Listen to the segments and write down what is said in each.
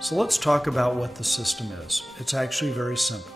So let's talk about what the system is. It's actually very simple.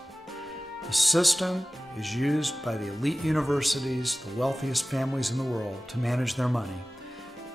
The system is used by the elite universities, the wealthiest families in the world, to manage their money.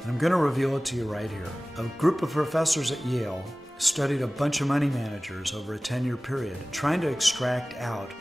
And I'm going to reveal it to you right here. A group of professors at Yale studied a bunch of money managers over a 10 year period, trying to extract out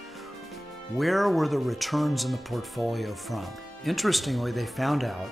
where were the returns in the portfolio from. Interestingly, they found out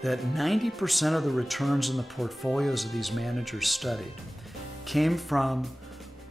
that 90% of the returns in the portfolios of these managers studied came from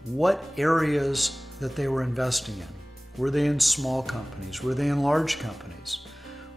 what areas that they were investing in. Were they in small companies? Were they in large companies?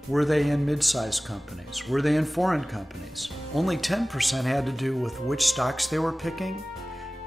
Were they in mid sized companies? Were they in foreign companies? Only 10% had to do with which stocks they were picking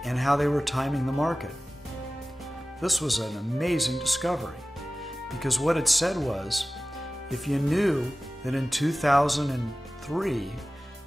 and how they were timing the market. This was an amazing discovery because what it said was if you knew that in 2003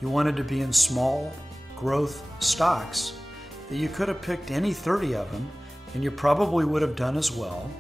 you wanted to be in small growth stocks, that you could have picked any 30 of them and you probably would have done as well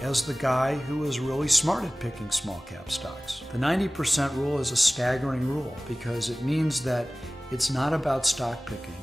as the guy who was really smart at picking small cap stocks. The 90% rule is a staggering rule because it means that it's not about stock picking,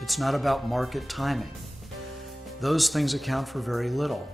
it's not about market timing. Those things account for very little.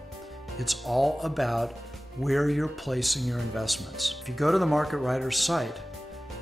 It's all about where you're placing your investments. If you go to the MarketRiders site,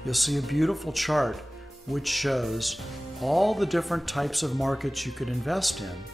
you'll see a beautiful chart which shows all the different types of markets you could invest in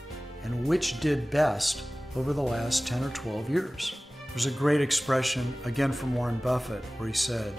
and which did best over the last 10 or 12 years. There's a great expression, again from Warren Buffett, where he said,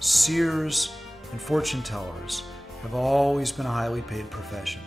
Seers and fortune tellers have always been a highly paid profession.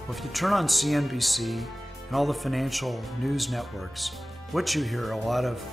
Well, if you turn on CNBC and all the financial news networks, what you hear are a lot of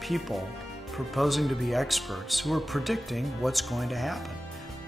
people proposing to be experts who are predicting what's going to happen.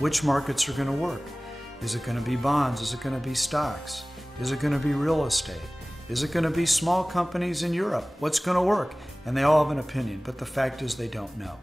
Which markets are going to work? Is it going to be bonds? Is it going to be stocks? Is it going to be real estate? Is it going to be small companies in Europe? What's going to work? And they all have an opinion, but the fact is they don't know.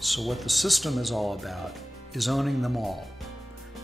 So, what the system is all about is owning them all.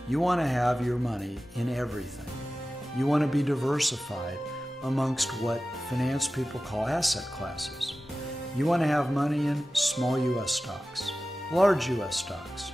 You want to have your money in everything. You want to be diversified amongst what finance people call asset classes. You want to have money in small U.S. stocks, large U.S. stocks.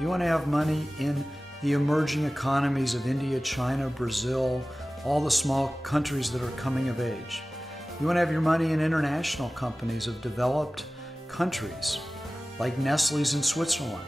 You want to have money in the emerging economies of India, China, Brazil, all the small countries that are coming of age. You want to have your money in international companies of developed countries, like Nestle's in Switzerland.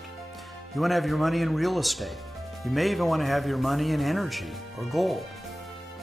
You want to have your money in real estate. You may even want to have your money in energy or gold.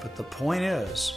But the point is,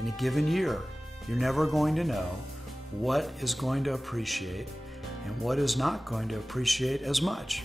in a given year, you're never going to know what is going to appreciate and what is not going to appreciate as much.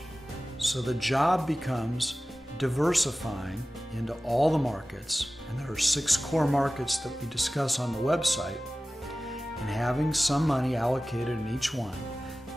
So the job becomes diversifying into all the markets, and there are six core markets that we discuss on the website, and having some money allocated in each one,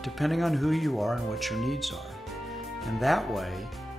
depending on who you are and what your needs are. And that way,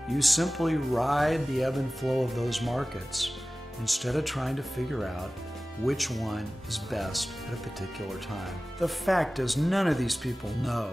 you simply ride the ebb and flow of those markets instead of trying to figure out which one is best at a particular time. The fact is, none of these people know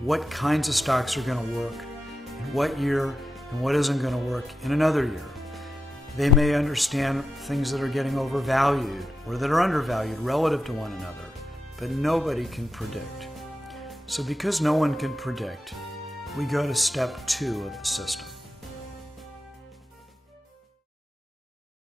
what kinds of stocks are going to work, what year, and what isn't going to work in another year. They may understand things that are getting overvalued or that are undervalued relative to one another, but nobody can predict. So, because no one can predict, we go to step two of the system.